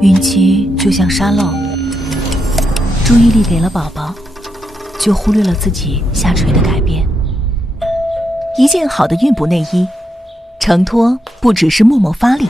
孕期就像沙漏，注意力给了宝宝，就忽略了自己下垂的改变。一件好的孕补内衣，承托不只是默默发力，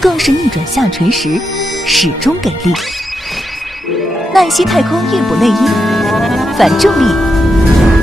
更是逆转下垂时始终给力。奈西太空孕补内衣，反重力，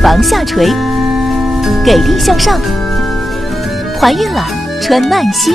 防下垂，给力向上。怀孕了，穿曼西。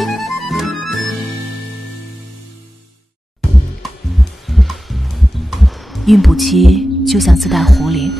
孕补期就像自带壶铃，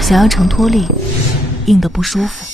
想要承托力，硬的不舒服，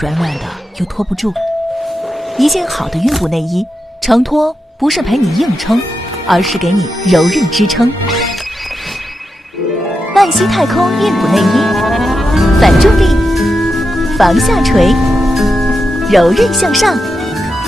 软软的又托不住。一件好的孕补内衣，承托不是陪你硬撑，而是给你柔韧支撑。曼西太空孕补内衣，反重力，防下垂，柔韧向上。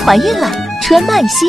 怀孕了，穿奈西。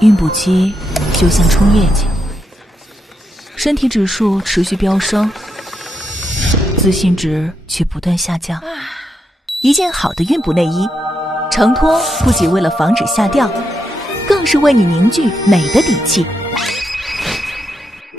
孕哺期就像冲业绩，身体指数持续飙升，自信值却不断下降。一件好的孕哺内衣，承托不仅为了防止下掉，更是为你凝聚美的底气。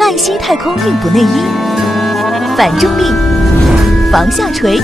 麦西太空孕哺内衣，反重力，防下垂，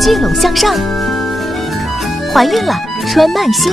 聚拢向上。怀孕了，穿麦西。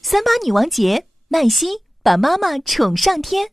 三八女王节，麦西把妈妈宠上天。